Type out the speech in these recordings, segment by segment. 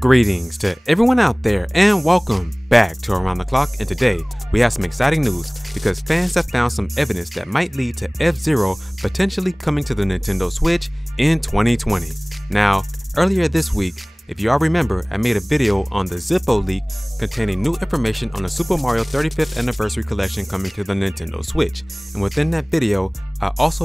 Greetings to everyone out there and welcome back to Around the Clock and today we have some exciting news because fans have found some evidence that might lead to F-Zero potentially coming to the Nintendo Switch in 2020. Now, earlier this week, if you all remember, I made a video on the Zippo leak containing new information on the Super Mario 35th Anniversary Collection coming to the Nintendo Switch. And within that video, I also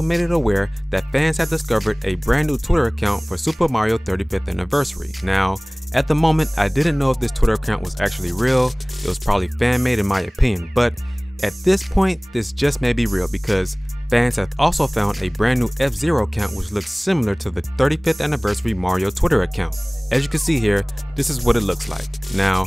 made it aware that fans have discovered a brand new Twitter account for Super Mario 35th Anniversary. Now, at the moment, I didn't know if this Twitter account was actually real, it was probably fan made in my opinion, but at this point, this just may be real because Fans have also found a brand new F-Zero account which looks similar to the 35th anniversary Mario Twitter account. As you can see here, this is what it looks like. Now,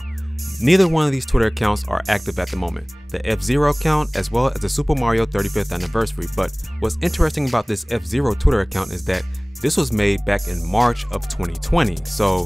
neither one of these Twitter accounts are active at the moment, the F-Zero account as well as the Super Mario 35th anniversary, but what's interesting about this F-Zero Twitter account is that this was made back in March of 2020, so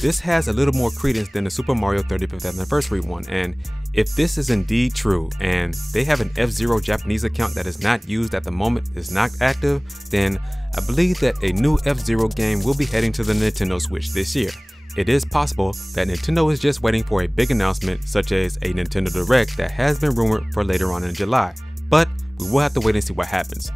this has a little more credence than the Super Mario 35th anniversary one, and if this is indeed true and they have an F-Zero Japanese account that is not used at the moment, is not active, then I believe that a new F-Zero game will be heading to the Nintendo Switch this year. It is possible that Nintendo is just waiting for a big announcement such as a Nintendo Direct that has been rumored for later on in July, but we will have to wait and see what happens.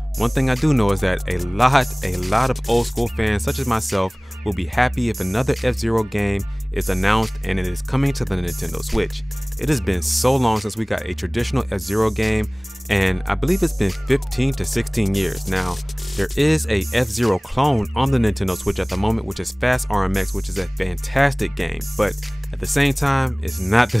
One thing I do know is that a lot, a lot of old school fans such as myself will be happy if another F-Zero game is announced and it is coming to the Nintendo Switch. It has been so long since we got a traditional F-Zero game and I believe it's been 15 to 16 years. Now, there is a F-Zero clone on the Nintendo Switch at the moment which is Fast RMX which is a fantastic game, but at the same time, it's not the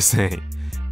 same.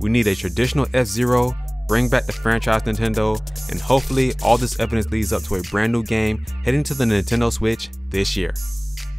We need a traditional F-Zero bring back the franchise Nintendo, and hopefully all this evidence leads up to a brand new game heading to the Nintendo Switch this year.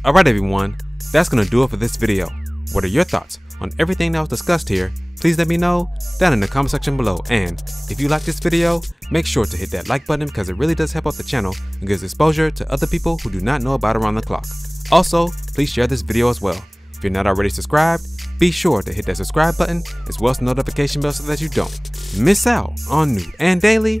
Alright everyone, that's gonna do it for this video. What are your thoughts on everything that was discussed here? Please let me know down in the comment section below and if you like this video, make sure to hit that like button because it really does help out the channel and gives exposure to other people who do not know about Around the Clock. Also, please share this video as well. If you're not already subscribed, be sure to hit that subscribe button as well as the notification bell so that you don't miss out on new and daily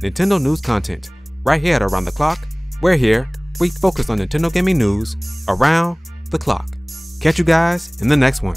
Nintendo news content. Right here at Around the Clock, we're here, we focus on Nintendo gaming news around the clock. Catch you guys in the next one.